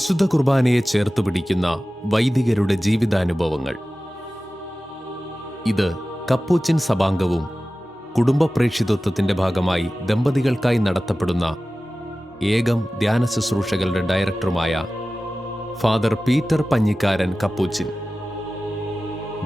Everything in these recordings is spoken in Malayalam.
വിശുദ്ധ കുർബാനയെ ചേർത്ത് പിടിക്കുന്ന വൈദികരുടെ ജീവിതാനുഭവങ്ങൾ. ഇത് കപ്പൂച്ചിൻ സഭാംഗവും കുടുംബ പ്രേക്ഷിതത്വത്തിന്റെ ഭാഗമായി ദമ്പതികൾക്കായി നടത്തപ്പെടുന്ന ഏകം ധ്യാന ശുശ്രൂഷകളുടെ ഡയറക്ടറുമായ ഫാദർ പീറ്റർ പഞ്ഞിക്കാരൻ കപ്പൂച്ചിൻ.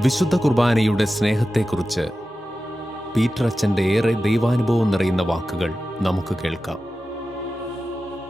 വിശുദ്ധ കുർബാനയുടെ സ്നേഹത്തെക്കുറിച്ച് പീറ്റർ അച്ഛന്റെ ഏറെ ദൈവാനുഭവം നിറയുന്ന വാക്കുകൾ നമുക്ക് കേൾക്കാം.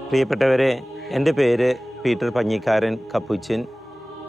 പ്രിയപ്പെട്ടവരെ എന്റെ പേര് പീറ്റർ പഞ്ഞിക്കാരൻ കപ്പുച്ചിൻ.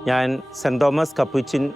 ഞാൻ സെന്റ് തോമസ് കപ്പുച്ചിൻ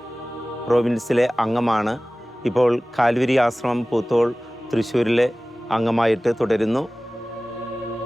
പ്രോവിൻസിലെ അംഗമാണ്. ഇപ്പോൾ കാൽവരി ആശ്രമം പൂത്തോൾ തൃശ്ശൂരിലെ അംഗമായിട്ട് തുടരുന്നു.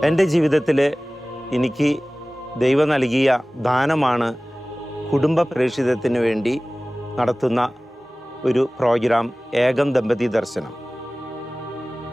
എന്റെ ജീവിതത്തിൽ എനിക്ക് ദൈവം നൽകിയ ദാനമാണ് കുടുംബ പ്രേക്ഷിതത്തിന് വേണ്ടി നടത്തുന്ന ഒരു പ്രോഗ്രാം ഏകം ദമ്പതി ദർശനം.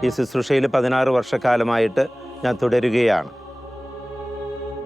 ഈ ശുശ്രൂഷയിൽ പതിനാറ് വർഷക്കാലമായിട്ട് ഞാൻ തുടരുകയാണ്.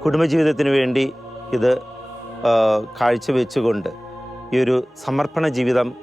കുടുംബജീവിതത്തിന് വേണ്ടി ഇത് കാഴ്ചവെച്ചുകൊണ്ട് ഈ ഒരു സമർപ്പണ ജീവിതം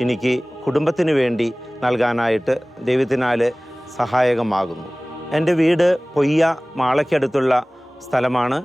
എനിക്ക് കുടുംബത്തിന് വേണ്ടി നൽകാനായിട്ട് ദൈവത്തിനാൽ സഹായകമാകുന്നു. എന്റെ വീട് പൊയ്യ മാളയ്ക്കടുത്തുള്ള സ്ഥലമാണ്.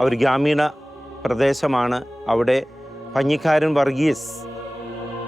ഒരു ഗ്രാമീണ പ്രദേശമാണ്. അവിടെ പഞ്ഞിക്കാരൻ വർഗീസ്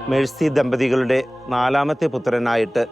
മേഴ്സി ദമ്പതികളുടെ നാലാമത്തെ പുത്രനായിട്ട്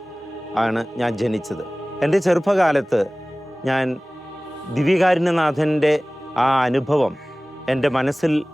ആണ് ഞാൻ ജനിച്ചത്. എന്റെ ചെറുപ്പകാലത്ത് ഞാൻ ദിവ്യകാരുണ്യനാഥന്റെ ആ അനുഭവം എന്റെ മനസ്സിൽ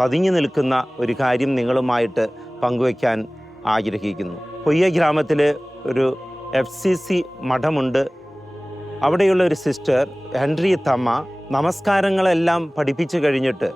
പതിഞ്ഞു നിൽക്കുന്ന ഒരു കാര്യം നിങ്ങളുമായിട്ട് പങ്കുവയ്ക്കാൻ ആഗ്രഹിക്കുന്നു. പൊയ്യ ഗ്രാമത്തിൽ ഒരു എഫ് സി സി മഠമുണ്ട്. അവിടെയുള്ള ഒരു സിസ്റ്റർ ഹെൻറി തമ്മ നമസ്കാരങ്ങളെല്ലാം പഠിപ്പിച്ചു കഴിഞ്ഞിട്ട്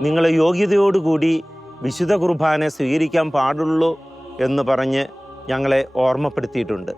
നിങ്ങൾ യോഗ്യതയോടുകൂടി വിശുദ്ധ കുർബാന സ്വീകരിക്കാൻ പാടുള്ളൂ എന്ന് പറഞ്ഞ് ഞങ്ങളെ ഓർമ്മപ്പെടുത്തിയിട്ടുണ്ട്.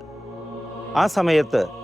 ആ സമയത്ത്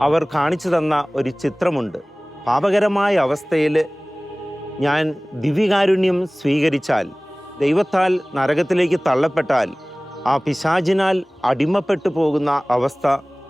അവർ കാണിച്ചു തന്ന ഒരു ചിത്രമുണ്ട്. പാപകരമായ അവസ്ഥയിൽ ഞാൻ ദിവ്യകാരുണ്യം സ്വീകരിച്ചാൽ ദൈവത്താൽ നരകത്തിലേക്ക് തള്ളപ്പെട്ടാൽ ആ പിശാചിനാൽ അടിമപ്പെട്ടു പോകുന്ന അവസ്ഥ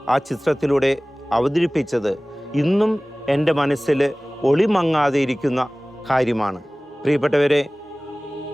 ആ ചിത്രത്തിലൂടെ അവതരിപ്പിച്ചത് ഇന്നും എന്റെ മനസ്സിൽ ഒളിമങ്ങാതെ ഇരിക്കുന്ന കാര്യമാണ്. പ്രിയപ്പെട്ടവരെ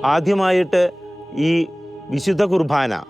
ആദ്യമായിട്ട് ഈ വിശുദ്ധ കുർബാന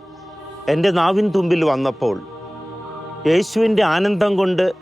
എന്റെ നാവിൻ തുമ്പിൽ വന്നപ്പോൾ യേശുവിന്റെ ആനന്ദം കൊണ്ട്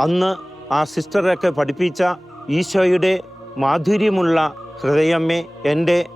അന്ന് ആ സിസ്റ്ററൊക്കെ പഠിപ്പിച്ച ഈശോയുടെ മാധുര്യമുള്ള ഹൃദയമേ എന്റെ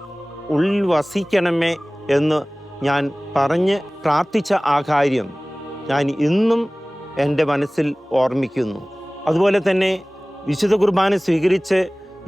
ഉള്ളിൽ വസിക്കണമേ എന്ന് ഞാൻ പറഞ്ഞ് പ്രാർത്ഥിച്ച ആ കാര്യം ഞാൻ ഇന്നും എന്റെ മനസ്സിൽ ഓർമ്മിക്കുന്നു. അതുപോലെ തന്നെ വിശുദ്ധ കുർബാന സ്വീകരിച്ച്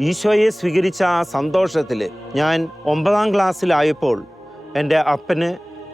ഈശോയെ സ്വീകരിച്ച ആ സന്തോഷത്തിൽ ഞാൻ ഒമ്പതാം ക്ലാസ്സിലായപ്പോൾ എന്റെ അപ്പന്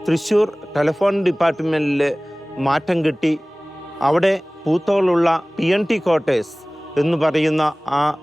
തൃശ്ശൂർ ടെലിഫോൺ ഡിപ്പാർട്ട്മെന്റിൽ മാറ്റം കിട്ടി. അവിടെ പൂത്തോളുള്ള പി എൻ ടി ക്വാർട്ടേഴ്സ് എന്ന് പറയുന്ന ആ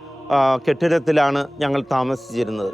കെട്ടിടത്തിലാണ് ഞങ്ങൾ താമസിച്ചിരുന്നത്.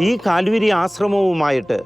ഈ കാൽവിരി ആശ്രമവുമായിട്ട്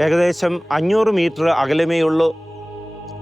ഏകദേശം അഞ്ഞൂറ് മീറ്റർ അകലമേയുള്ളൂ.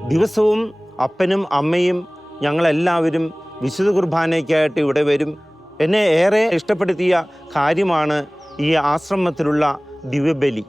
ദിവസവും അപ്പനും അമ്മയും ഞങ്ങളെല്ലാവരും വിശുദ്ധ കുർബാനയ്ക്കായിട്ട് ഇവിടെ വരും. എന്നെ ഏറെ ഇഷ്ടപ്പെടുത്തിയ കാര്യമാണ് ഈ ആശ്രമത്തിലുള്ള ദിവ്യബലി.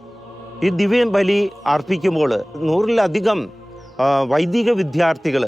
ഈ ദിവ്യബലി അർപ്പിക്കുമ്പോൾ നൂറിലധികം വൈദിക വിദ്യാർത്ഥികൾ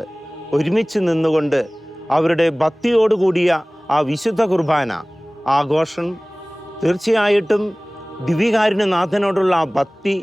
ഒരുമിച്ച് നിന്നുകൊണ്ട് അവരുടെ ഭക്തിയോടുകൂടിയ ആ വിശുദ്ധ കുർബാന ആഘോഷം തീർച്ചയായിട്ടും ദിവ്യകാരുണ്യനാഥനോടുള്ള ആ ഭക്തി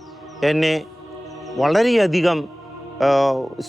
എന്നെ വളരെയധികം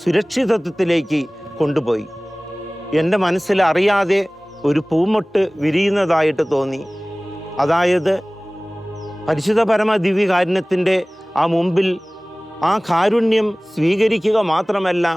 സുരക്ഷിതത്വത്തിലേക്ക് കൊണ്ടുപോയി. എന്റെ മനസ്സിൽ അറിയാതെ ഒരു പൂമൊട്ട് വിരിയുന്നതായിട്ട് തോന്നി. അതായത് പരിശുദ്ധ പരമ ദിവ്യകാരുണ്യത്തിന്റെ ആ മുമ്പിൽ ആ കാരുണ്യം സ്വീകരിക്കുക മാത്രമല്ല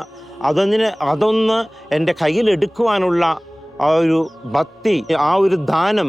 അതൊന്നിന് അതൊന്ന് എന്റെ കയ്യിലെടുക്കുവാനുള്ള ആ ഒരു ഭക്തി ആ ഒരു ദാനം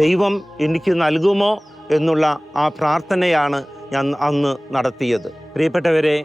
ദൈവം എനിക്ക് നൽകുമോ എന്നുള്ള ആ പ്രാർത്ഥനയാണ് ഞാൻ അന്ന് നടത്തിയത്. പ്രിയപ്പെട്ടവരെ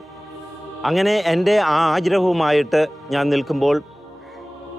അങ്ങനെ എന്റെ ആ ആഗ്രഹവുമായിട്ട് ഞാൻ നിൽക്കുമ്പോൾ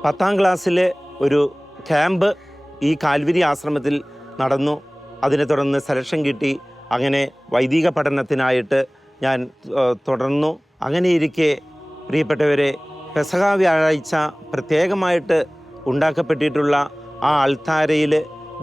പത്താം ക്ലാസ്സിലെ ഒരു ക്യാമ്പ് ഈ കാൽവരി ആശ്രമത്തിൽ നടന്നു. അതിനെ തുടർന്ന് സെലക്ഷൻ കിട്ടി. അങ്ങനെ വൈദിക പഠനത്തിനായിട്ട് ഞാൻ തുടർന്നു. അങ്ങനെ ഇരിക്കെ പ്രിയപ്പെട്ടവരെ പെസക വ്യാഴാഴ്ച പ്രത്യേകമായിട്ട് ഉണ്ടാക്കപ്പെട്ടിട്ടുള്ള ആ അൾത്താരയിൽ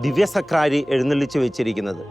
ദിവ്യസക്രാരി എഴുന്നള്ളിച്ച് വെച്ചിരിക്കുന്നത്.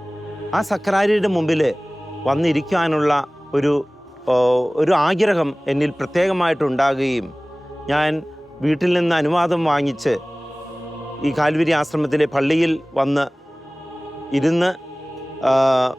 ആ സക്രാരിയുടെ മുമ്പിൽ വന്നിരിക്കാനുള്ള ഒരു ഒരു ആഗ്രഹം എന്നിൽ പ്രത്യേകമായിട്ടുണ്ടാകുകയും ഞാൻ വീട്ടിൽ നിന്ന് അനുവാദം വാങ്ങിച്ച് ഈ കാൽവരി ആശ്രമത്തിലെ പള്ളിയിൽ വന്ന് ഇരുന്ന്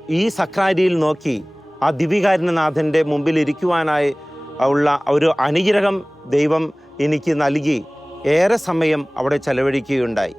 ഈ സക്രാരിയിൽ നോക്കി ആ ദിവികാരുണനാഥന്റെ മുമ്പിൽ ഇരിക്കുവാനായി ഉള്ള ഒരു അനുഗ്രഹം ദൈവം എനിക്ക് നൽകി ഏറെ സമയം അവിടെ ചെലവഴിക്കുകയുണ്ടായി.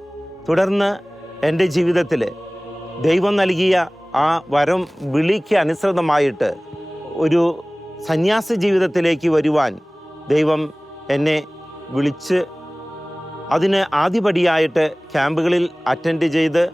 തുടർന്ന് എന്റെ ജീവിതത്തിൽ ദൈവം നൽകിയ ആ വരം വിളിക്ക് അനുസൃതമായിട്ട് ഒരു സന്യാസ ജീവിതത്തിലേക്ക് വരുവാൻ ദൈവം എന്നെ വിളിച്ച് അതിന് ആദ്യപടിയായിട്ട് ക്യാമ്പുകളിൽ അറ്റൻഡ് ചെയ്ത്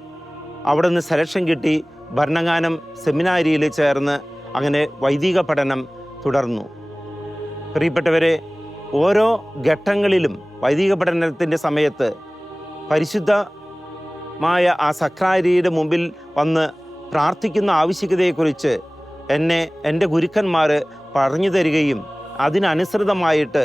അവിടെ നിന്ന് സെലക്ഷൻ കിട്ടി. ഭരണങ്ങാനം സെമിനാരിയിൽ ചേർന്ന് അങ്ങനെ വൈദിക പഠനം തുടർന്നു. പ്രിയപ്പെട്ടവരെ ഓരോ ഘട്ടങ്ങളിലും വൈദിക പഠനത്തിന്റെ സമയത്ത് പരിശുദ്ധമായ ആ സക്രാരിയുടെ മുമ്പിൽ വന്ന് പ്രാർത്ഥിക്കുന്ന ആവശ്യകതയെക്കുറിച്ച് എന്നെ എന്റെ ഗുരുക്കന്മാർ പറഞ്ഞു തരികയും അതിനനുസൃതമായിട്ട്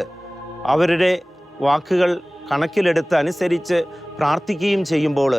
അവരുടെ വാക്കുകൾ കണക്കിലെടുത്ത് അനുസരിച്ച് പ്രാർത്ഥിക്കുകയും ചെയ്യുമ്പോൾ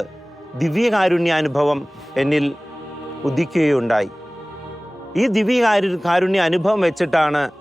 ദിവ്യകാരുണ്യാനുഭവം എന്നിൽ ഉദിക്കുകയുണ്ടായി. ഈ ദിവ്യകാരു കാരുണ്യ അനുഭവം വെച്ചിട്ടാണ്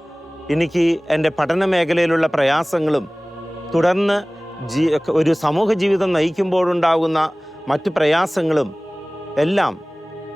എനിക്ക് എന്റെ പഠന മേഖലയിലുള്ള പ്രയാസങ്ങളും തുടർന്ന് ജീ ഒരു സമൂഹ ജീവിതം നയിക്കുമ്പോഴുണ്ടാകുന്ന മറ്റ് പ്രയാസങ്ങളും എല്ലാം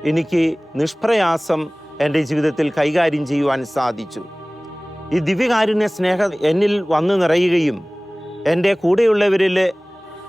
എനിക്ക് നിഷ്പ്രയാസം എന്റെ ജീവിതത്തിൽ കൈകാര്യം ചെയ്യുവാൻ സാധിച്ചു. ഈ ദിവ്യകാരുണ്യ സ്നേഹം എന്നിൽ വന്നു നിറയുകയും എന്റെ കൂടെയുള്ളവരിൽ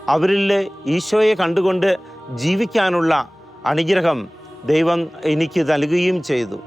അവരിൽ ഈശോയെ കണ്ടുകൊണ്ട് ജീവിക്കാനുള്ള അനുഗ്രഹം ദൈവം എനിക്ക് നൽകുകയും ചെയ്തു.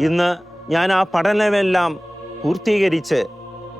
ഇന്ന് ഞാൻ ആ പഠനമെല്ലാം പൂർത്തീകരിച്ച്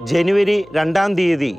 ജനുവരി രണ്ടാം തീയതി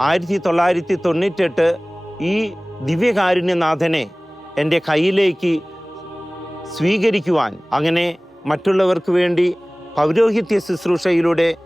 ആയിരത്തി തൊള്ളായിരത്തി തൊണ്ണൂറ്റെട്ട് ഈ ദിവ്യകാരുണ്യനാഥനെ എന്റെ കയ്യിലേക്ക് സ്വീകരിക്കുവാൻ അങ്ങനെ മറ്റുള്ളവർക്ക് വേണ്ടി പൗരോഹിത്യ ശുശ്രൂഷയിലൂടെ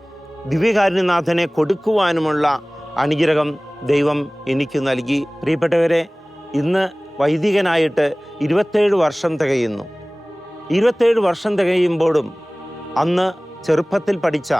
ദിവ്യകാരുണ്യനാഥനെ കൊടുക്കുവാനുമുള്ള അനുഗ്രഹം ദൈവം എനിക്ക് നൽകി. പ്രിയപ്പെട്ടവരെ ഇന്ന് വൈദികനായിട്ട് ഇരുപത്തേഴ് വർഷം തികയുന്നു. ഇരുപത്തേഴ് വർഷം തികയുമ്പോഴും അന്ന് ചെറുപ്പത്തിൽ പഠിച്ച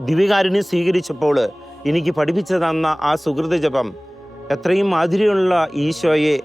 ദിവികാരിനെ സ്വീകരിച്ചപ്പോൾ എനിക്ക് പഠിപ്പിച്ചു തന്ന ആ സുഹൃത ജപം എത്രയും മാധുര്യമുള്ള ഈശോയെ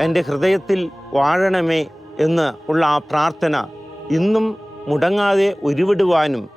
എന്റെ ഹൃദയത്തിൽ വാഴണമേ എന്ന് ഉള്ള ആ പ്രാർത്ഥന ഇന്നും മുടങ്ങാതെ ഉരുവിടുവാനും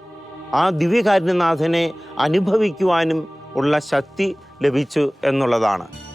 ആ ദിവ്യകാരുണ്യനാഥനെ അനുഭവിക്കുവാനും ഉള്ള ശക്തി ലഭിച്ചു എന്നുള്ളതാണ്.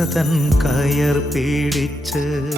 കരുണതൻ കയർ പിടിച്ച്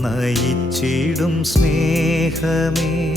നയിച്ചിടും സ്നേഹമേ.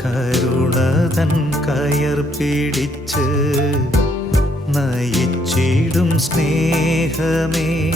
കരുണ തൻ കയർ പിടിച്ച് നയിച്ചിടും സ്നേഹമേ.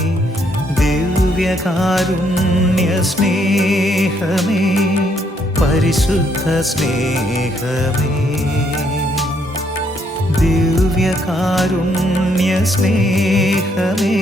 ദിവ്യകാരുണ്യ സ്നേഹമേ. പരിശുദ്ധ സ്നേഹമേ. ദിവ്യകാരുണ്യ സ്നേഹമേ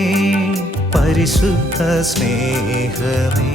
പരിശുദ്ധ സ്നേഹമേ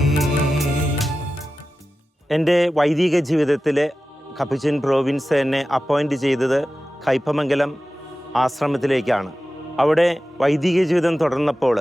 എന്റെ വൈദിക ജീവിതത്തിൽ കപ്പിച്ചൻ പ്രോവിൻസ് എന്നെ അപ്പോയിന്റ് ചെയ്തത് കൈപ്പമംഗലം ആശ്രമത്തിലേക്കാണ്. അവിടെ വൈദിക ജീവിതം തുടർന്നപ്പോൾ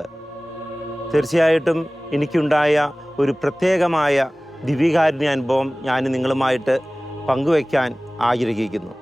തീർച്ചയായിട്ടും എനിക്കുണ്ടായ ഒരു പ്രത്യേകമായ ദിവ്യകാരുണ്യ അനുഭവം ഞാൻ നിങ്ങളുമായിട്ട് പങ്കുവയ്ക്കാൻ ആഗ്രഹിക്കുന്നു.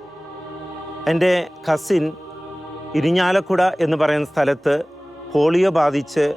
എന്റെ കസിൻ ഇരിഞ്ഞാലക്കുട എന്ന് പറയുന്ന സ്ഥലത്ത് പോളിയോ ബാധിച്ച്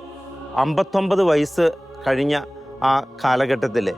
അമ്പത്തൊമ്പത് വയസ്സ് കഴിഞ്ഞ ആ കാലഘട്ടത്തിൽ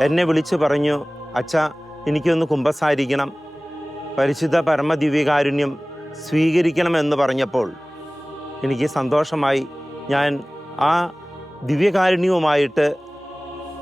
എന്നെ വിളിച്ച് പറഞ്ഞു അച്ഛ എനിക്കൊന്ന് കുമ്പസാരിക്കണം. പരിശുദ്ധ പരമദിവ്യകാരുണ്യം സ്വീകരിക്കണമെന്ന് പറഞ്ഞപ്പോൾ എനിക്ക് സന്തോഷമായി. ഞാൻ ആ ദിവ്യകാരുണ്യവുമായിട്ട്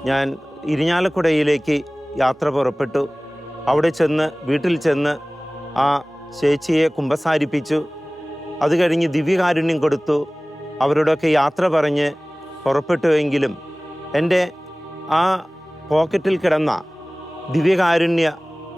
ഞാൻ ഇരിഞ്ഞാലക്കുടയിലേക്ക് യാത്ര പുറപ്പെട്ടു. അവിടെ ചെന്ന് വീട്ടിൽ ചെന്ന് ആ ചേച്ചിയെ കുമ്പസാരിപ്പിച്ചു. അത് കഴിഞ്ഞ് ദിവ്യകാരുണ്യം കൊടുത്തു. അവരോടൊക്കെ യാത്ര പറഞ്ഞ് പുറപ്പെട്ടുവെങ്കിലും എന്റെ ആ പോക്കറ്റിൽ കിടന്ന ദിവ്യകാരുണ്യ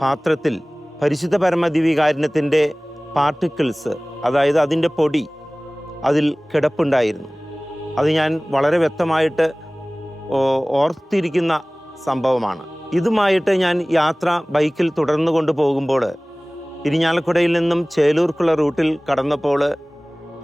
പാത്രത്തിൽ പരിശുദ്ധ പരമ ദിവ്യകാരുണ്യത്തിന്റെ പാർട്ടിക്കിൾസ് അതായത് അതിന്റെ പൊടി അതിൽ കിടപ്പുണ്ടായിരുന്നു. അത് ഞാൻ വളരെ വ്യക്തമായിട്ട് ഓർത്തിരിക്കുന്ന സംഭവമാണ്. ഇതുമായിട്ട് ഞാൻ യാത്ര ബൈക്കിൽ തുടർന്നു കൊണ്ട് പോകുമ്പോൾ ഇരിഞ്ഞാലക്കുടയിൽ നിന്നും ചേലൂർക്കുള്ള റൂട്ടിൽ കടന്നപ്പോൾ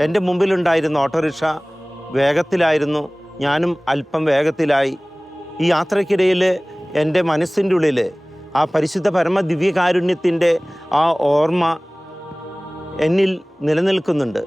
എന്റെ മുമ്പിലുണ്ടായിരുന്ന ഓട്ടോറിക്ഷ വേഗത്തിലായിരുന്നു. ഞാനും അല്പം വേഗത്തിലായി. ഈ യാത്രയ്ക്കിടയിൽ എന്റെ മനസ്സിന്റെ ഉള്ളിൽ ആ പരിശുദ്ധ പരമ ദിവ്യകാരുണ്യത്തിന്റെ ആ ഓർമ്മ എന്നിൽ നിലനിൽക്കുന്നുണ്ട്.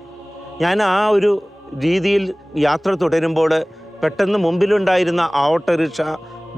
ഞാൻ ആ ഒരു രീതിയിൽ യാത്ര തുടരുമ്പോൾ പെട്ടെന്ന് മുമ്പിലുണ്ടായിരുന്ന ആ ഓട്ടോറിക്ഷ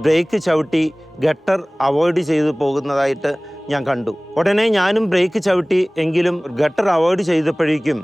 ബ്രേക്ക് ചവിട്ടി ഗട്ടർ അവോയ്ഡ് ചെയ്തു പോകുന്നതായിട്ട് ഞാൻ കണ്ടു. ഉടനെ ഞാനും ബ്രേക്ക് ചവിട്ടി എങ്കിലും ഗട്ടർ അവോയ്ഡ് ചെയ്തപ്പോഴേക്കും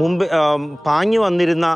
മുമ്പ് പാഞ്ഞു വന്നിരുന്ന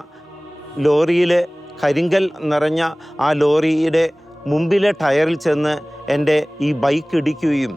ലോറിയിലെ കരിങ്കൽ നിറഞ്ഞ ആ ലോറിയുടെ മുമ്പിലെ ടയറിൽ ചെന്ന് എന്റെ ഈ ബൈക്ക് ഇടിക്കുകയും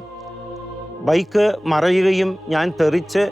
ബൈക്ക് മറയുകയും ഞാൻ തെറിച്ച്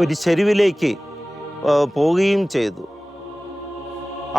ഒരു ചെരുവിലേക്ക് പോവുകയും ചെയ്തു.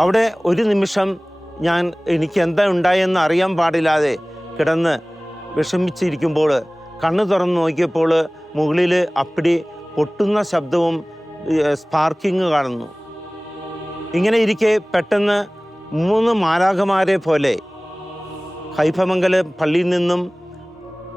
അവിടെ ഒരു നിമിഷം ഞാൻ എനിക്ക് എന്താ ഉണ്ടായെന്ന് അറിയാൻ പാടില്ലാതെ കിടന്ന് വിഷമിച്ചിരിക്കുമ്പോൾ കണ്ണു തുറന്ന് നോക്കിയപ്പോൾ മുകളിൽ അപ്പിടി പൊട്ടുന്ന ശബ്ദവും സ്പാർക്കിങ് കാണുന്നു. ഇങ്ങനെ ഇരിക്കെ പെട്ടെന്ന് മൂന്ന് മാലാഖമാരെ പോലെ ഹൈഫമംഗല പള്ളിയിൽ നിന്നും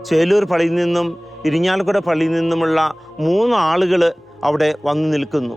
ചേലൂർ പള്ളിയിൽ നിന്നും ഇരിഞ്ഞാലക്കുട പള്ളിയിൽ നിന്നുമുള്ള മൂന്ന് ആളുകൾ അവിടെ വന്നു നിൽക്കുന്നു.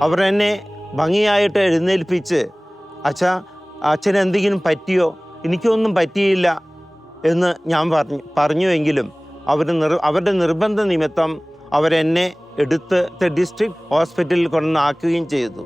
അവർ എന്നെ ഭംഗിയായിട്ട് എഴുന്നേൽപ്പിച്ച് അച്ഛ അച്ഛന് പറ്റിയോ? എനിക്കൊന്നും പറ്റിയില്ല. എന്ന് ഞാൻ പറഞ്ഞു പറഞ്ഞുവെങ്കിലും അവർ നിർ അവരുടെ നിർബന്ധ നിമിത്തം അവരെന്നെ എടുത്ത് ഡിസ്ട്രിക്ട് ഹോസ്പിറ്റലിൽ കൊണ്ടാക്കുകയും ചെയ്തു.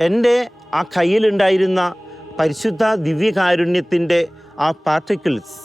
എന്റെ ആ കയ്യിലുണ്ടായിരുന്ന പരിശുദ്ധ ദിവ്യകാരുണ്യത്തിന്റെ ആ പാർട്ടിക്കിൾസ്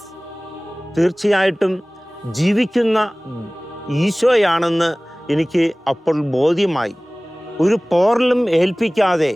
തീർച്ചയായിട്ടും ജീവിക്കുന്ന ഈശോയാണെന്ന് എനിക്ക് അപ്പോൾ ബോധ്യമായി. ഒരു പോറലും ഏൽപ്പിക്കാതെ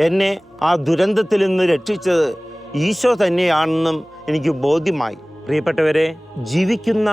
എന്നെ ആ ദുരന്തത്തിൽ നിന്ന് രക്ഷിച്ചത് ഈശോ തന്നെയാണെന്നും എനിക്ക് ബോധ്യമായി. പ്രിയപ്പെട്ടവരെ ജീവിക്കുന്ന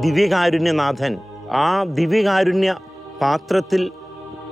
ദിവ്യകാരുണ്യനാഥൻ ആ ദിവ്യകാരുണ്യ പാത്രത്തിൽ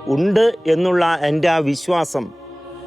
ഉണ്ട് എന്നുള്ള എന്റെ ആ വിശ്വാസം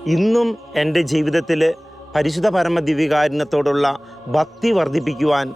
ഇന്നും എന്റെ ജീവിതത്തിൽ പരിശുദ്ധ പരമ ദിവ്യകാരുണ്യത്തോടുള്ള ഭക്തി വർദ്ധിപ്പിക്കുവാൻ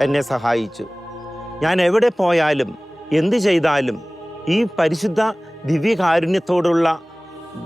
എന്നെ സഹായിച്ചു. ഞാൻ എവിടെ പോയാലും എന്ത് ചെയ്താലും ഈ പരിശുദ്ധ ദിവ്യകാരുണ്യത്തോടുള്ള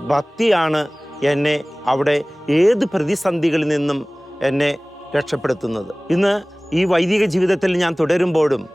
ഭക്തിയാണ് എന്നെ അവിടെ ഏത് പ്രതിസന്ധികളിൽ നിന്നും എന്നെ രക്ഷപ്പെടുത്തുന്നത്. ഇന്ന് ഈ വൈദിക ജീവിതത്തിൽ ഞാൻ തുടരുമ്പോഴും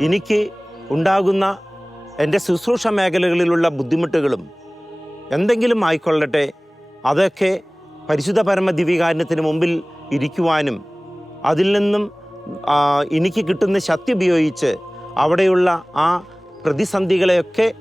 എനിക്ക് ഉണ്ടാകുന്ന എന്റെ ശുശ്രൂഷ മേഖലകളിലുള്ള ബുദ്ധിമുട്ടുകളും എന്തെങ്കിലും ആയിക്കൊള്ളട്ടെ അതൊക്കെ പരിശുദ്ധ പരമ ദിവ്യകാരണത്തിന് മുമ്പിൽ ഇരിക്കുവാനും അതിൽ നിന്നും എനിക്ക് കിട്ടുന്ന ശക്തി ഉപയോഗിച്ച് അവിടെയുള്ള ആ പ്രതിസന്ധികളെയൊക്കെ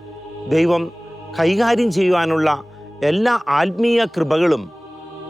ദൈവം കൈകാര്യം ചെയ്യുവാനുള്ള എല്ലാ ആത്മീയ കൃപകളും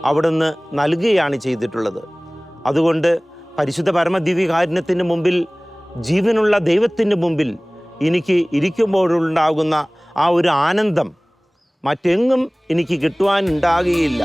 അവിടുന്ന് നൽകുകയാണ് ചെയ്തിട്ടുള്ളത്. അതുകൊണ്ട് പരിശുദ്ധ പരമദിവ്യകാരുണ്യത്തിന് മുമ്പിൽ ജീവനുള്ള ദൈവത്തിന്റെ മുമ്പിൽ എനിക്ക് ഇരിക്കുമ്പോഴുണ്ടാകുന്ന ആ ഒരു ആനന്ദം മറ്റെങ്ങും എനിക്ക് കിട്ടുവാനുണ്ടാകുകയില്ല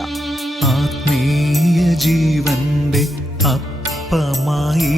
ആത്മീയ ജീവന്റെ അപ്പമായി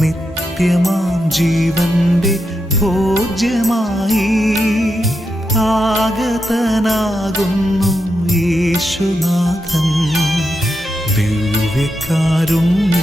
നിത്യമാം ജീവന്റെ ഭോജ്യമായി ആഗതനാകുന്നു യേശുനാഥൻ. ദിവ്യകാരുണ്യ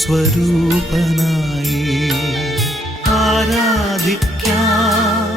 സ്വരൂപനായി ആരാധിക്കാം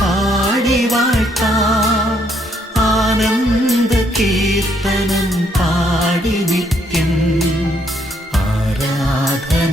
പാടി വാഴ്ത്താം ആനന്ദ കീർത്തനം പാടി നിത്യം ആരാധനാസ്തുതി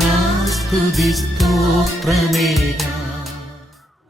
സ്തോത്രമേകാം.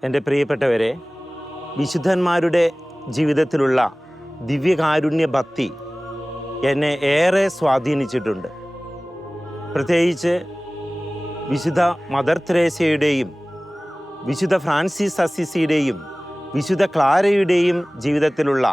എന്റെ പ്രിയപ്പെട്ടവരെ വിശുദ്ധന്മാരുടെ ജീവിതത്തിലുള്ള ദിവ്യകാരുണ്യ ഭക്തി എന്നെ ഏറെ സ്വാധീനിച്ചിട്ടുണ്ട്. പ്രത്യേകിച്ച് വിശുദ്ധ മദർ തെരേസയുടെയും വിശുദ്ധ ഫ്രാൻസിസ് അസിസിയുടെയും വിശുദ്ധ ക്ലാരയുടെയും ജീവിതത്തിലുള്ള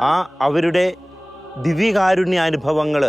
ആ അവരുടെ ദിവ്യകാരുണ്യ അനുഭവങ്ങൾ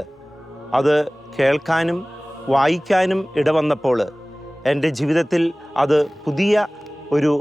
അത് കേൾക്കാനും വായിക്കാനും ഇടവന്നപ്പോൾ എന്റെ ജീവിതത്തിൽ അത് പുതിയ ഒരു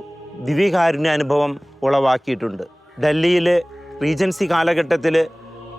ദിവ്യകാരുണ്യ അനുഭവം ഉളവാക്കിയിട്ടുണ്ട്. ഡൽഹിയിലെ റീജൻസി കാലഘട്ടത്തിൽ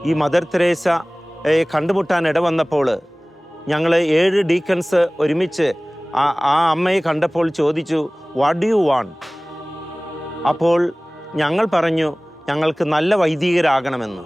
ഈ മദർ തെരേസ കണ്ടുമുട്ടാൻ ഇടവന്നപ്പോൾ ഞങ്ങൾ ഏഴ് ഡീക്കൻസ് ഒരുമിച്ച് ആ ആ അമ്മയെ കണ്ടപ്പോൾ ചോദിച്ചു വാട്ട് യു വാണ്ട് അപ്പോൾ ഞങ്ങൾ പറഞ്ഞു ഞങ്ങൾക്ക് നല്ല വൈദികരാകണമെന്ന്.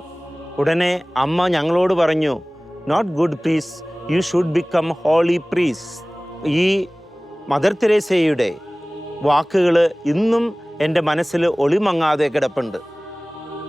ഉടനെ അമ്മ ഞങ്ങളോട് പറഞ്ഞു not good priest you should become holy priest ഈ മദർ തെരേസയുടെ വാക്കുകൾ ഇന്നും എന്റെ മനസ്സിൽ ഒളിമങ്ങാതെ കിടപ്പുണ്ട്.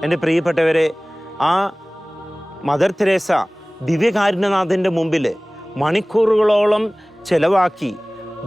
എന്റെ പ്രിയപ്പെട്ടവരെ ആ മദർ തെരേസ ദിവ്യകാരുണ്യനാഥന്റെ മുമ്പിൽ മണിക്കൂറുകളോളം ചെലവാക്കി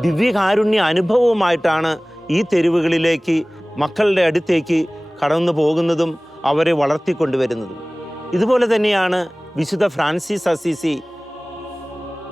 ദിവ്യകാരുണ്യ അനുഭവവുമായിട്ടാണ് ഈ തെരുവുകളിലേക്ക് മക്കളുടെ അടുത്തേക്ക് കടന്നു പോകുന്നതും അവരെ വളർത്തിക്കൊണ്ടുവരുന്നതും. ഇതുപോലെ തന്നെയാണ് വിശുദ്ധ ഫ്രാൻസിസ് അസീസി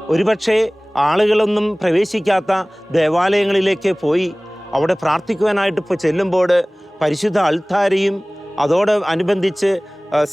ഒരുപക്ഷെ ആളുകളൊന്നും പ്രവേശിക്കാത്ത ദേവാലയങ്ങളിലേക്ക് പോയി അവിടെ പ്രാർത്ഥിക്കുവാനായിട്ട് ഇപ്പോൾ ചെല്ലുമ്പോൾ പരിശുദ്ധ അൾത്താരയും അതോട് അനുബന്ധിച്ച്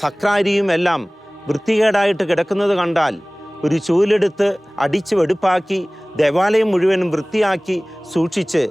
സക്രാരിയും എല്ലാം വൃത്തികേടായിട്ട് കിടക്കുന്നത് കണ്ടാൽ ഒരു ചൂലെടുത്ത് അടിച്ച് വെടുപ്പാക്കി ദേവാലയം മുഴുവനും വൃത്തിയാക്കി സൂക്ഷിച്ച്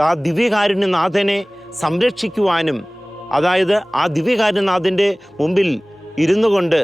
ആ ദിവ്യകാരുണ്യനാഥനെ സംരക്ഷിക്കുവാനും അതായത് ആ ദിവ്യകാരുണ്യനാഥന്റെ മുമ്പിൽ ഇരുന്നു കൊണ്ട്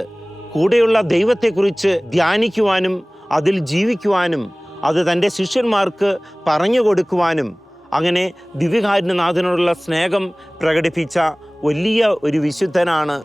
കൂടെയുള്ള ദൈവത്തെക്കുറിച്ച് ധ്യാനിക്കുവാനും അതിൽ ജീവിക്കുവാനും അത് തന്റെ ശിഷ്യന്മാർക്ക് പറഞ്ഞു കൊടുക്കുവാനും അങ്ങനെ ദിവ്യകാരുണ്യനാഥനോടുള്ള സ്നേഹം പ്രകടിപ്പിച്ച വലിയ ഒരു വിശുദ്ധനാണ്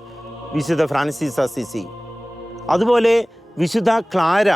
വിശുദ്ധ ഫ്രാൻസിസ് അസിസി. അതുപോലെ വിശുദ്ധ ക്ലാര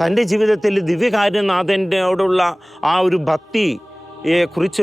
തന്റെ ജീവിതത്തിൽ ദിവ്യകാരുണ്യനാഥനോടുള്ള ആ ഒരു ഭക്തിയെ കുറിച്ച്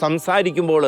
സംസാരിക്കുമ്പോൾ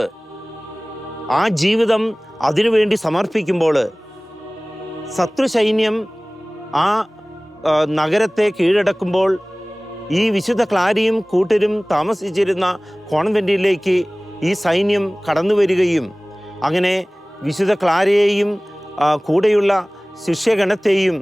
ആ ജീവിതം അതിനുവേണ്ടി സമർപ്പിക്കുമ്പോൾ ശത്രുസൈന്യം ആ, നഗരത്തെ കീഴടക്കുമ്പോൾ ഈ വിശുദ്ധ ക്ലാരിയും കൂട്ടരും താമസിച്ചിരുന്ന കോൺവെന്റിലേക്ക് ഈ സൈന്യം കടന്നു വരികയും അങ്ങനെ വിശുദ്ധ ക്ലാരയെയും കൂടെയുള്ള ശിഷ്യഗണത്തെയും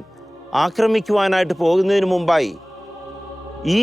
ആക്രമിക്കുവാനായിട്ട് പോകുന്നതിന് മുമ്പായി ഈ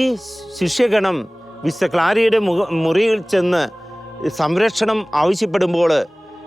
ശിഷ്യഗണം വിശുദ്ധ ക്ലാരയുടെ മുഖ മുറിയിൽ ചെന്ന് സംരക്ഷണം ആവശ്യപ്പെടുമ്പോൾ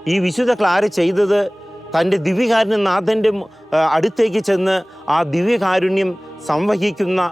ഈ വിശുദ്ധ ക്ലാര ചെയ്തത് തന്റെ ദിവ്യകാരുണ്യ നാഥന്റെ അടുത്തേക്ക് ചെന്ന് ആ ദിവ്യകാരുണ്യം സംവഹിക്കുന്ന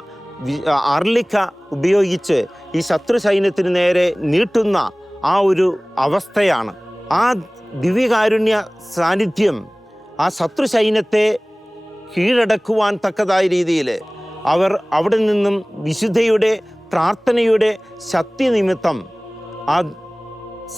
അർലിക്ക ഉപയോഗിച്ച് ഈ ശത്രു സൈന്യത്തിന് നേരെ നീട്ടുന്ന ആ ഒരു അവസ്ഥയാണ്. ആ ദിവ്യകാരുണ്യ സാന്നിധ്യം ആ ശത്രു സൈന്യത്തെ കീഴടക്കുവാൻ തക്കതായ രീതിയിൽ അവർ അവിടെ നിന്നും വിശുദ്ധയുടെ പ്രാർത്ഥനയുടെ ശക്തി നിമിത്തം ആ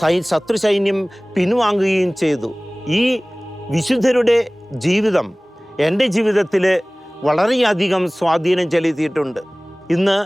സൈ ശത്രു സൈന്യം പിൻവാങ്ങുകയും ചെയ്തു. ഈ വിശുദ്ധരുടെ ജീവിതം എന്റെ ജീവിതത്തിൽ വളരെയധികം സ്വാധീനം ചെലുത്തിയിട്ടുണ്ട്. ഇന്ന്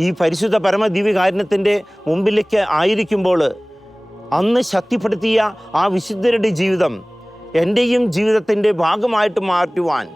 ഈ പരിശുദ്ധ പരമദിവ്യകാരുണ്യത്തിന്റെ മുമ്പിലേക്ക് ആയിരിക്കുമ്പോൾ അന്ന് ശക്തിപ്പെടുത്തിയ ആ വിശുദ്ധരുടെ ജീവിതം എന്റെയും ജീവിതത്തിന്റെ ഭാഗമായിട്ട് മാറ്റുവാൻ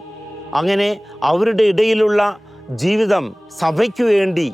അങ്ങനെ അവരുടെ ഇടയിലുള്ള ജീവിതം സഭയ്ക്ക് വേണ്ടി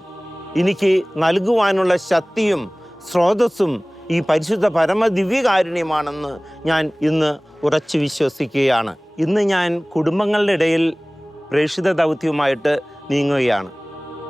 എനിക്ക് നൽകുവാനുള്ള ശക്തിയും സ്രോതസ്സും ഈ പരിശുദ്ധ പരമദിവ്യകാരുണ്യമാണെന്ന് ഞാൻ ഇന്ന് ഉറച്ചു വിശ്വസിക്കുകയാണ്. ഇന്ന് ഞാൻ കുടുംബങ്ങളുടെ ഇടയിൽ പ്രേക്ഷിത ദൗത്യവുമായിട്ട് നീങ്ങുകയാണ്.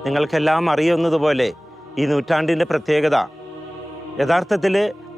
നിങ്ങൾക്കെല്ലാം അറിയുന്നതുപോലെ ഈ നൂറ്റാണ്ടിന്റെ പ്രത്യേകത യഥാർത്ഥത്തിൽ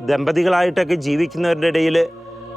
ദമ്പതികളായിട്ടൊക്കെ ജീവിക്കുന്നവരുടെ ഇടയിൽ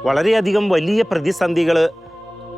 വളരെയധികം വലിയ പ്രതിസന്ധികൾ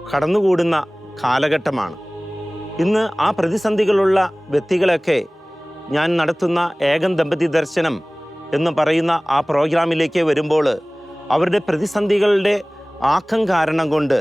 കടന്നുകൂടുന്ന കാലഘട്ടമാണ്. ഇന്ന് ആ പ്രതിസന്ധികളുള്ള വ്യക്തികളൊക്കെ ഞാൻ നടത്തുന്ന ഏകം ദമ്പതി ദർശനം എന്ന് പറയുന്ന ആ പ്രോഗ്രാമിലേക്ക് വരുമ്പോൾ അവരുടെ പ്രതിസന്ധികളുടെ ആക്കം കാരണം കൊണ്ട്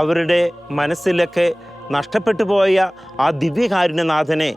അവരുടെ മനസ്സിലൊക്കെ നഷ്ടപ്പെട്ടു പോയ ആ ദിവ്യകാരുണ്യനാഥനെ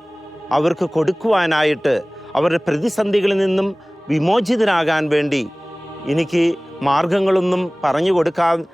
അവർക്ക് കൊടുക്കുവാനായിട്ട് അവരുടെ പ്രതിസന്ധികളിൽ നിന്നും വിമോചിതരാകാൻ വേണ്ടി എനിക്ക് മാർഗങ്ങളൊന്നും പറഞ്ഞു കൊടുക്കാൻ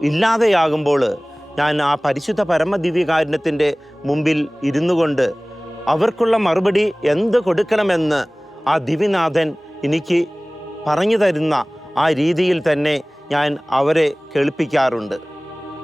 ഇല്ലാതെയാകുമ്പോൾ ഞാൻ ആ പരിശുദ്ധ പരമദിവ്യകാരുണ്യത്തിന്റെ മുമ്പിൽ ഇരുന്നു കൊണ്ട് അവർക്കുള്ള മറുപടി എന്ത് കൊടുക്കണമെന്ന് ആ ദിവ്യനാഥൻ എനിക്ക് പറഞ്ഞു തരുന്ന ആ രീതിയിൽ തന്നെ ഞാൻ അവരെ കേൾപ്പിക്കാറുണ്ട്.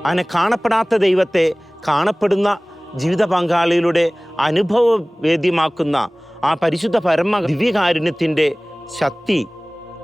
അങ്ങനെ കാണപ്പെടാത്ത ദൈവത്തെ കാണപ്പെടുന്ന ജീവിത പങ്കാളിയിലൂടെ അനുഭവവേദ്യമാക്കുന്ന ആ പരിശുദ്ധ പരമ ദിവ്യകാരുണ്യത്തിന്റെ ശക്തി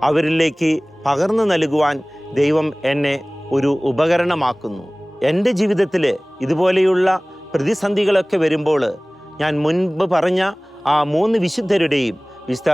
അവരിലേക്ക് പകർന്നു നൽകുവാൻ ദൈവം എന്നെ ഒരു ഉപകരണമാക്കുന്നു. എന്റെ ജീവിതത്തിൽ ഇതുപോലെയുള്ള പ്രതിസന്ധികളൊക്കെ വരുമ്പോൾ ഞാൻ മുൻപ് പറഞ്ഞ ആ മൂന്ന് വിശുദ്ധരുടെയും വിശുദ്ധ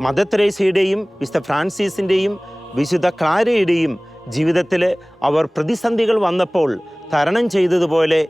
മദർ തെരേസയുടെയും വിശുദ്ധ ഫ്രാൻസിസിന്റെയും വിശുദ്ധ ക്ലാരയുടെയും ജീവിതത്തിൽ അവർ പ്രതിസന്ധികൾ വന്നപ്പോൾ തരണം ചെയ്തതുപോലെ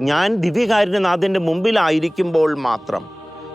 ഞാൻ ദിവ്യകാരുണ്യനാഥന്റെ മുമ്പിലായിരിക്കുമ്പോൾ മാത്രം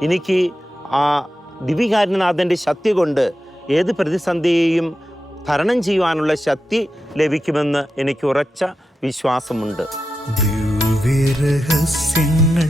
എനിക്ക് ആ ദിവ്യകാരുണ്യനാഥന്റെ ശക്തി കൊണ്ട് ഏത് പ്രതിസന്ധിയെയും തരണം ചെയ്യുവാനുള്ള ശക്തി ലഭിക്കുമെന്ന് എനിക്ക് ഉറച്ച വിശ്വാസമുണ്ട്. ദിവ്യരഹസ്യങ്ങൾ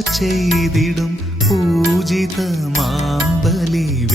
ചെയ്തിടും പൂജിത മാമ്പലി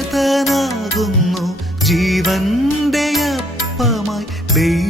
ആഗതനാകുന്നു ജീവന്റെ അപ്പമായി ദൈവത്തിൻ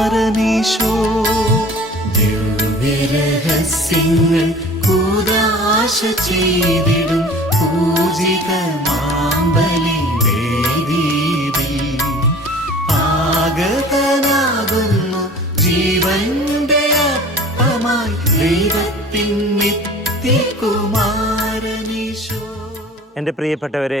പ്രിയപ്പെട്ടവരെ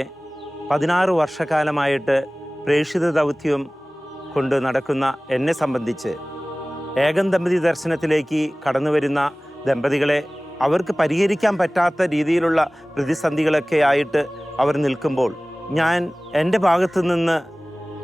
പതിനാറ് വർഷക്കാലമായിട്ട് പ്രേക്ഷിത ദൗത്യം കൊണ്ട് നടക്കുന്ന എന്നെ സംബന്ധിച്ച് ഏകം ദമ്പതി ദർശനത്തിലേക്ക് കടന്നു വരുന്ന ദമ്പതികളെ അവർക്ക് പരിഹരിക്കാൻ പറ്റാത്ത രീതിയിലുള്ള പ്രതിസന്ധികളൊക്കെ ആയിട്ട് അവർ നിൽക്കുമ്പോൾ ഞാൻ എന്റെ ഭാഗത്തു നിന്ന്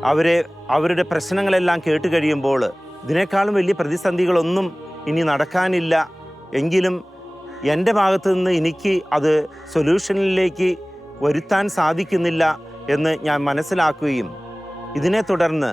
അവരെ അവരുടെ പ്രശ്നങ്ങളെല്ലാം കേട്ട് കഴിയുമ്പോൾ ഇതിനേക്കാളും വലിയ പ്രതിസന്ധികളൊന്നും ഇനി നടക്കാനില്ല. എങ്കിലും എന്റെ ഭാഗത്തു നിന്ന് എനിക്ക് അത് സൊല്യൂഷനിലേക്ക് വരുത്താൻ സാധിക്കുന്നില്ല എന്ന് ഞാൻ മനസ്സിലാക്കുകയും ഇതിനെ തുടർന്ന്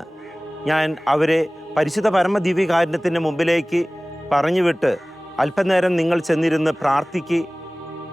ഞാൻ അവരെ പരിശുദ്ധ പരമദിവ്യകാരുണ്യത്തിന്റെ മുമ്പിലേക്ക് പറഞ്ഞുവിട്ട് അല്പനേരം നിങ്ങൾ ചെന്നിരുന്ന് പ്രാർത്ഥിക്ക്.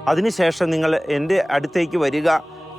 അതിനുശേഷം നിങ്ങൾ എന്റെ അടുത്തേക്ക് വരിക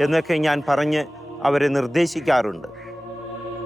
എന്നൊക്കെ ഞാൻ പറഞ്ഞ് അവരെ നിർദ്ദേശിക്കാറുണ്ട്.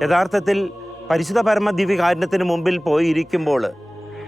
യഥാർത്ഥത്തിൽ പരിശുദ്ധ പരമ ദിവ്യകാരുണ്യത്തിന് മുമ്പിൽ പോയിരിക്കുമ്പോൾ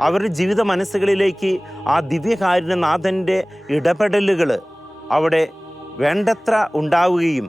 അവരുടെ ജീവിത മനസ്സുകളിലേക്ക് ആ ദിവ്യകാരുണ്യനാഥന്റെ ഇടപെടലുകൾ അവിടെ വേണ്ടത്ര ഉണ്ടാവുകയും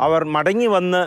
അവർ മടങ്ങി വന്ന്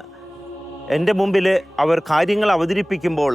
എന്റെ മുമ്പിൽ അവർ കാര്യങ്ങൾ അവതരിപ്പിക്കുമ്പോൾ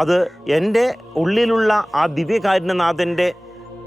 അത് എന്റെ ഉള്ളിലുള്ള ആ ദിവ്യകാരുണ്യനാഥന്റെ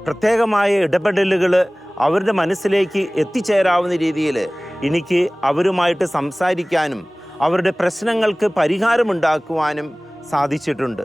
പ്രത്യേകമായ ഇടപെടലുകൾ അവരുടെ മനസ്സിലേക്ക് എത്തിച്ചേരാവുന്ന രീതിയിൽ എനിക്ക് അവരുമായിട്ട് സംസാരിക്കാനും അവരുടെ പ്രശ്നങ്ങൾക്ക് പരിഹാരമുണ്ടാക്കുവാനും സാധിച്ചിട്ടുണ്ട്.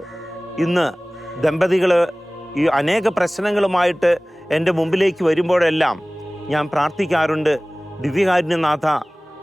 ഇന്ന് ദമ്പതികൾ ഈ അനേക പ്രശ്നങ്ങളുമായിട്ട് എന്റെ മുമ്പിലേക്ക് വരുമ്പോഴെല്ലാം ഞാൻ പ്രാർത്ഥിക്കാറുണ്ട്. ദിവ്യകാരുണ്യനാഥ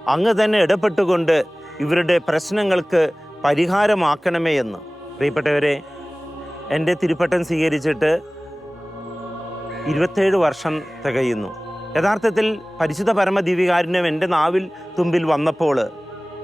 അങ്ങ് തന്നെ ഇടപെട്ടുകൊണ്ട് ഇവരുടെ പ്രശ്നങ്ങൾക്ക് പരിഹാരമാക്കണമേ എന്ന്. പ്രിയപ്പെട്ടവരെ എന്റെ തിരുപ്പട്ടം സ്വീകരിച്ചിട്ട് ഇരുപത്തേഴ് വർഷം തികയുന്നു. യഥാർത്ഥത്തിൽ പരിശുദ്ധ പരമ ദിവ്യകാരുണ്യം എന്റെ നാവിൽ തുമ്പിൽ വന്നപ്പോൾ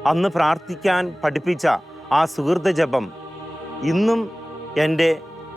അന്ന് പ്രാർത്ഥിക്കാൻ പഠിപ്പിച്ച ആ സുഹൃത ജപം ഇന്നും എന്റെ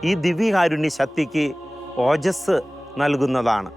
ഈ ദിവ്യകാരുണ്യ ശക്തിക്ക് ഓജസ് നൽകുന്നതാണ്.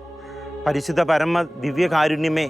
പരിശുദ്ധ പരമ ദിവ്യകാരുണ്യമേ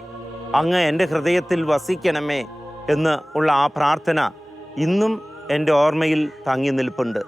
അങ്ങ് എന്റെ ഹൃദയത്തിൽ വസിക്കണമേ എന്ന് ഉള്ള ആ പ്രാർത്ഥന ഇന്നും എന്റെ ഓർമ്മയിൽ തങ്ങി നിൽപ്പുണ്ട്.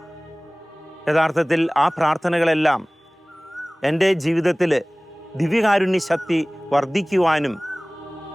യഥാർത്ഥത്തിൽ ആ പ്രാർത്ഥനകളെല്ലാം എന്റെ ജീവിതത്തിൽ ദിവ്യകാരുണ്യ ശക്തി വർദ്ധിക്കുവാനും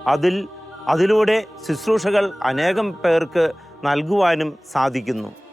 അതിൽ അതിലൂടെ ശുശ്രൂഷകൾ അനേകം പേർക്ക് നൽകുവാനും സാധിക്കുന്നു.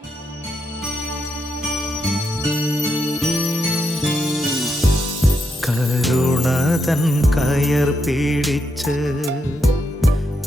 കരുണതൻ കയർ പിടിച്ച്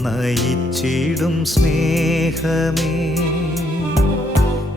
നയിച്ചിടും സ്നേഹമേ.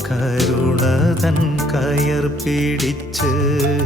കരുണ തൻ കയർ പിടിച്ച്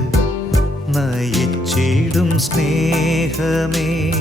നയിച്ചിടും സ്നേഹമേ.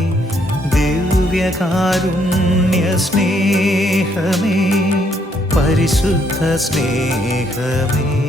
ദിവ്യകാരുണ്യ സ്നേഹമേ. പരിശുദ്ധ സ്നേഹമേ.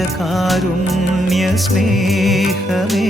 ദിവ്യകാരുണ്യ സ്നേഹമേ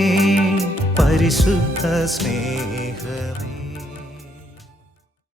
പരിശുദ്ധ സ്നേഹ